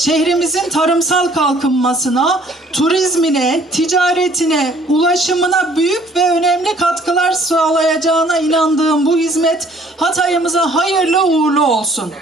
şehrimizin tarımsal kalkınmasına, turizmine, ticaretine, ulaşımına büyük ve önemli katkılar sağlayacağına inandığım bu hizmet Hatay'ımıza hayırlı uğurlu olsun.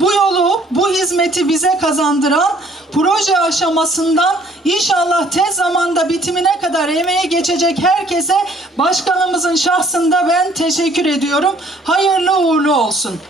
Bu yolu, bu hizmeti bize kazandıran proje aşamasından inşallah tez zamanda bitimine kadar emeği geçecek herkese başkanımızın şahsında ben teşekkür ediyorum. Hayırlı uğurlu olsun.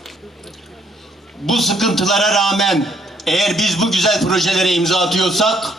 Bu sıkıntılara rağmen eğer biz bu güzel projelere imza atıyorsak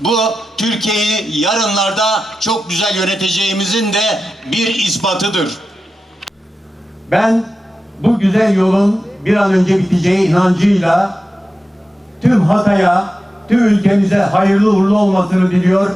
bu Türkiye'yi yarınlarda çok güzel yöneteceğimizin de bir ispatıdır. Ben bu güzel yolun bir an önce biteceği inancıyla tüm Hatay'a, tüm ülkemize hayırlı uğurlu olmasını diliyor.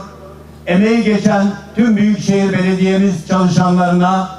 Emeği geçen tüm Büyükşehir Belediye'miz çalışanlarına,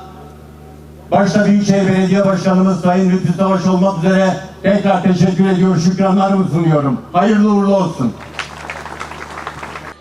başta Büyükşehir Belediye Başkanımız Sayın Lütfü Savaş olmak üzere tekrar teşekkür ediyor, şükranlarımı sunuyorum. Hayırlı uğurlu olsun.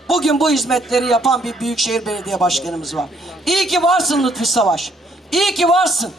Bugün bu hizmetleri yapan bir Büyükşehir Belediye Başkanımız var. İyi ki varsın Lütfi Savaş. İyi ki varsın.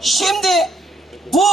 Şimdi bu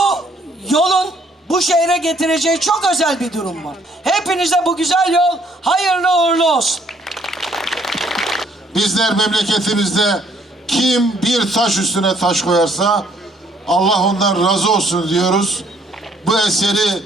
yolun bu şehre getireceği çok özel bir durum var. Hepinize bu güzel yol hayırlı uğurlu olsun. Bizler memleketimizde kim bir taş üstüne taş koyarsa Allah ondan razı olsun diyoruz. Bu eseri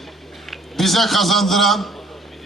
bize kazandıran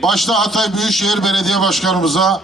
başta Hatay Büyükşehir Belediye Başkanımıza,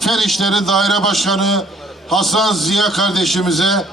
Fen İşleri Daire Başkanı Hasan Ziya kardeşimize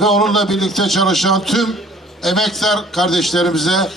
ve onunla birlikte çalışan tüm emektar kardeşlerimize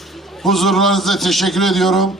huzurlarınızda teşekkür ediyorum.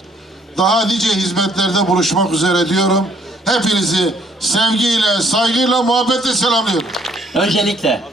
Daha nice hizmetlerde buluşmak üzere diyorum. Hepinizi sevgiyle, saygıyla, muhabbetle selamlıyorum. Öncelikle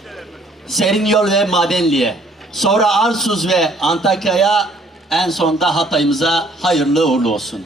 Serin Yol ve Madenli'ye, sonra Arsuz ve Antakya'ya, en sonda Hatay'ımıza hayırlı uğurlu olsun.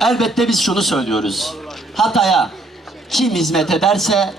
Elbette biz şunu söylüyoruz. Hatay'a kim hizmet ederse,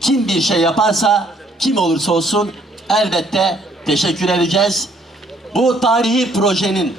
kim bir şey yaparsa, kim olursa olsun elbette teşekkür edeceğiz. Bu tarihi projenin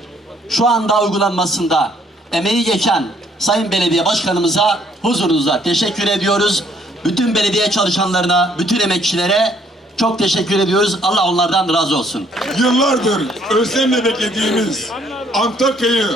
şu anda uygulanmasında emeği geçen Sayın Belediye Başkanımıza huzurunuza teşekkür ediyoruz. Bütün belediye çalışanlarına, bütün emekçilere çok teşekkür ediyoruz. Allah onlardan razı olsun. Yıllardır özlemle beklediğimiz Antakya'yı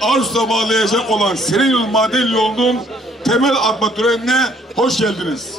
Arsuz'a bağlayacak olan Serin Yol Maden Yolu'nun temel atma törenine hoş geldiniz.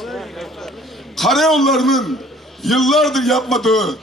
Karayollarının yıllardır yapmadığı,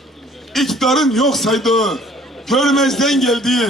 iktidarın yok saydığı, görmezden geldiği,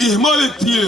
ihmal ettiği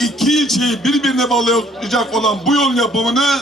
iki ilçeyi birbirine bağlayacak olan bu yol yapımını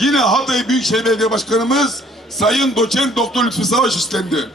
yine Hatay Büyükşehir Belediye Başkanımız Sayın Doçent Doktor Lütfü Savaş üstlendi.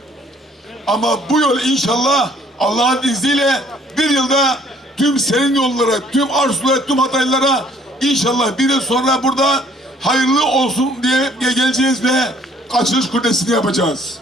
Ama bu yol inşallah Allah'ın izniyle bir yılda tüm serin yollara, tüm arzulara, tüm Hataylılara inşallah bir yıl sonra burada hayırlı olsun diye geleceğiz ve açılış kurdesini yapacağız.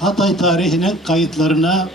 Hatay tarihinin kayıtlarına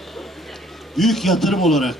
büyük yatırım olarak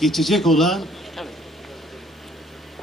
geçecek olan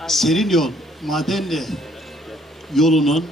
Serin Yol Madenli yolunun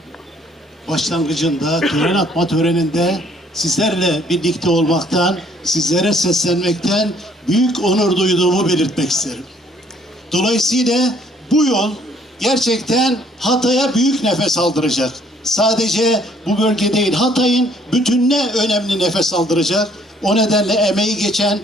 başlangıcında tören atma töreninde sizlerle birlikte olmaktan, sizlere seslenmekten büyük onur duyduğumu belirtmek isterim. Dolayısıyla bu yol gerçekten Hatay'a büyük nefes aldıracak. Sadece bu bölge değil, Hatay'ın bütününe önemli nefes aldıracak. O nedenle emeği geçen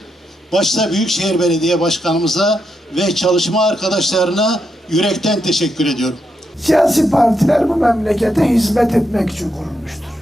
başta Büyükşehir Belediye Başkanımıza ve çalışma arkadaşlarına yürekten teşekkür ediyorum. Siyasi partiler bu memlekete hizmet etmek için kurulmuştur.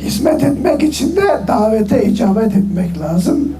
Hizmet etmek için de davete icabet etmek lazım.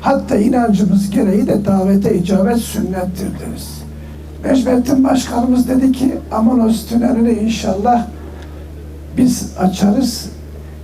Hatta inancımız gereği de davete icabet sünnettir deriz. Necmettin Başkanımız dedi ki Amanos Tüneli'ni inşallah biz açarız.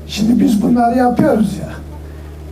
Şimdi biz bunları yapıyoruz ya.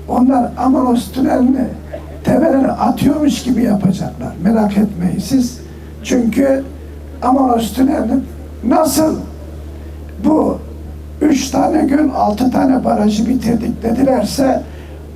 Onlar Amanos Tüneli'ni temelini atıyormuş gibi yapacaklar. Merak etmeyin siz. Çünkü Amanos Tüneli nasıl bu üç tane gün altı tane barajı bitirdik dedilerse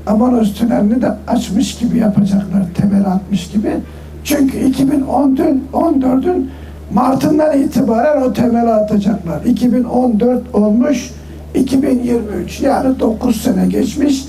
Amanos Tüneli'ni de açmış gibi yapacaklar, temel atmış gibi. Çünkü 2014'ün 14'ün Mart'ından itibaren o temeli atacaklar. 2014 olmuş, 2023 yani 9 sene geçmiş.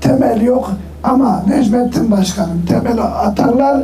Temel yok ama Necmettin Başkan'ın temeli atarlar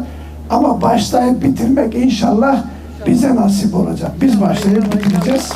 ama başlayıp bitirmek inşallah bize nasip olacak. Biz başlayıp bitireceğiz.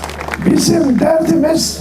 Bizim derdimiz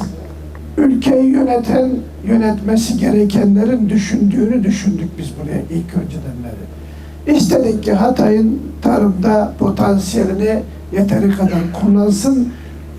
ülkeyi yöneten, yönetmesi gerekenlerin düşündüğünü düşündük biz buraya ilk önceden beri. İstedik ki Hatay'ın tarımda potansiyelini yeteri kadar kullansın.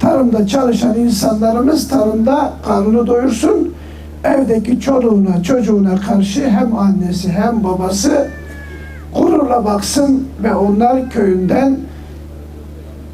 Tarımda çalışan insanlarımız tarımda karnını doyursun. Evdeki çoluğuna, çocuğuna karşı hem annesi hem babası gururla baksın ve onlar köyünden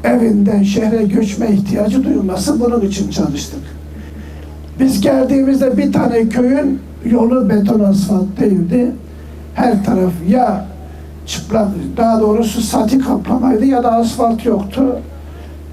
evinden şehre göçme ihtiyacı duyulması bunun için çalıştık. Biz geldiğimizde bir tane köyün yolu beton asfalt değildi. Her taraf ya çıplak, daha doğrusu sati kaplamaydı ya da asfalt yoktu.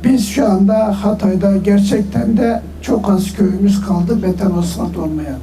Biz şu anda Hatay'da gerçekten de çok az köyümüz kaldı beton asfalt olmayan.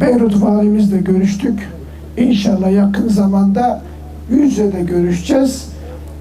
Beyrut valimizle görüştük. İnşallah yakın zamanda yüzle de görüşeceğiz.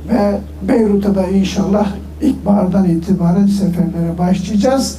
Ve Beyrut'a da inşallah ilkbahardan itibaren seferlere başlayacağız.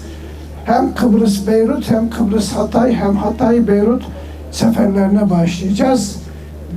Hem Kıbrıs Beyrut hem Kıbrıs Hatay hem Hatay Beyrut seferlerine başlayacağız.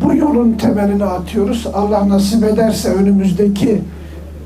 Bu yolun temelini atıyoruz. Allah nasip ederse önümüzdeki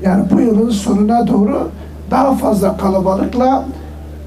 yani bu yılın sonuna doğru daha fazla kalabalıkla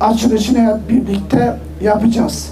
açılışını birlikte yapacağız.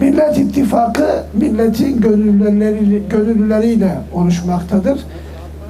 Millet İttifakı milletin gönüllüleriyle, gönüllüleriyle oluşmaktadır.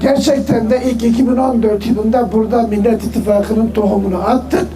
Gerçekten de ilk 2014 yılında burada Millet İttifakı'nın tohumunu attık.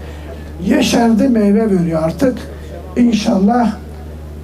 Yeşerdi meyve veriyor artık. İnşallah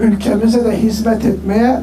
ülkemize de hizmet etmeye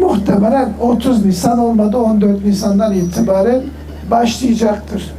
muhtemelen 30 Nisan olmadı 14 Nisan'dan itibaren başlayacaktır.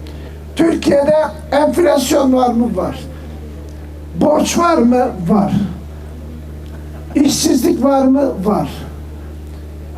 Türkiye'de enflasyon var mı? Var. Borç var mı? Var. İşsizlik var mı? Var.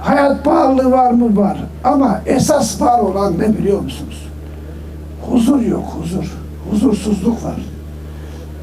Hayat pahalılığı var mı? Var. Ama esas var olan ne biliyor musunuz? Huzur yok, huzur. Huzursuzluk var.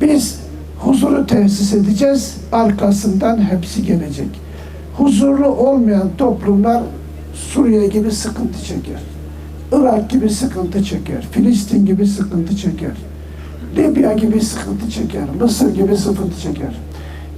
Biz huzuru tesis edeceğiz, arkasından hepsi gelecek. Huzurlu olmayan toplumlar Suriye gibi sıkıntı çeker. Irak gibi sıkıntı çeker. Filistin gibi sıkıntı çeker. Libya gibi sıkıntı çeker. Mısır gibi sıkıntı çeker.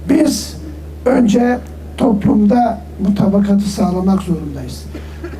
Biz önce toplumda mutabakatı sağlamak zorundayız.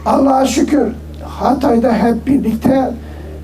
Allah'a şükür Hatay'da hep birlikte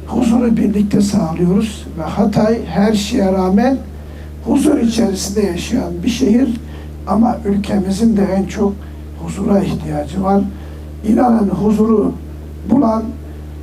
huzuru birlikte sağlıyoruz ve Hatay her şeye rağmen huzur içerisinde yaşayan bir şehir ama ülkemizin de en çok huzura ihtiyacı var. İnanın huzuru bulan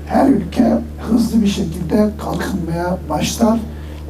her ülke hızlı bir şekilde kalkınmaya başlar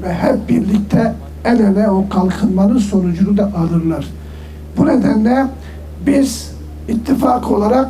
ve hep birlikte el ele o kalkınmanın sonucunu da alırlar. Bu nedenle biz ittifak olarak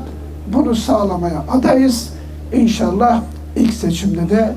bunu sağlamaya adayız. İnşallah ilk seçimde de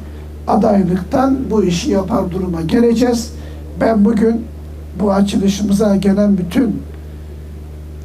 adaylıktan bu işi yapar duruma geleceğiz. Ben bugün bu açılışımıza gelen bütün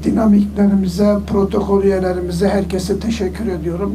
dinamiklerimize, protokol üyelerimize, herkese teşekkür ediyorum.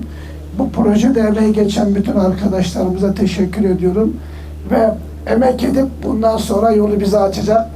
Bu projede emeği geçen bütün arkadaşlarımıza teşekkür ediyorum. Ve emek edip bundan sonra yolu bize açacak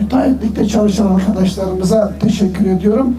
müteahhitlikte çalışan arkadaşlarımıza teşekkür ediyorum.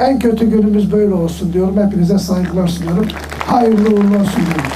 En kötü günümüz böyle olsun diyorum. Hepinize saygılar sunuyorum. Hayırlı uğurlu olsun diyorum.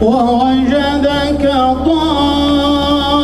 ووجدك ضالا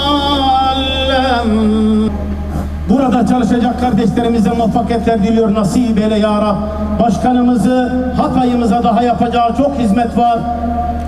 Burada çalışacak kardeşlerimize muvaffakiyetler diliyor nasip eyle ya Rab. Başkanımızı Hatay'ımıza daha yapacağı çok hizmet var.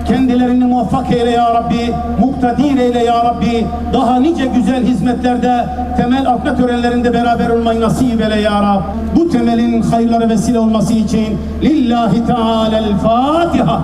Kendilerini muvaffak eyle ya Rabbi, muktedir eyle ya Rabbi. Daha nice güzel hizmetlerde, temel atma törenlerinde beraber olmayı nasip eyle ya Rab. Bu temelin hayırlara vesile olması için Lillahi Teala'l-Fatiha.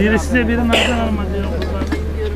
Birisi de biri nereden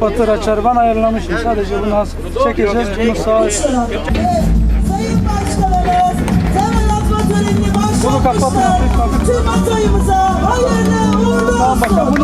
Batır açar ben ayarlamışım. Sadece bunu az çekeceğiz. Bunu sağa Sayın Başkanımız temel atma törenini başlatmışlar. Tüm Hatay'ımıza hayırlı uğurlu olsun.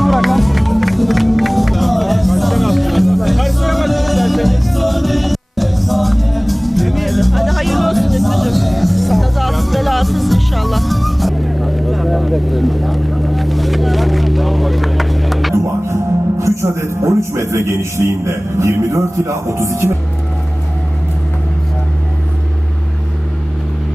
3 adet 13 metre genişliğinde 24 ila 32 metre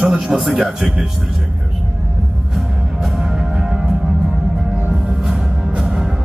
çalışması gerçekleştirecektir.